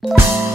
you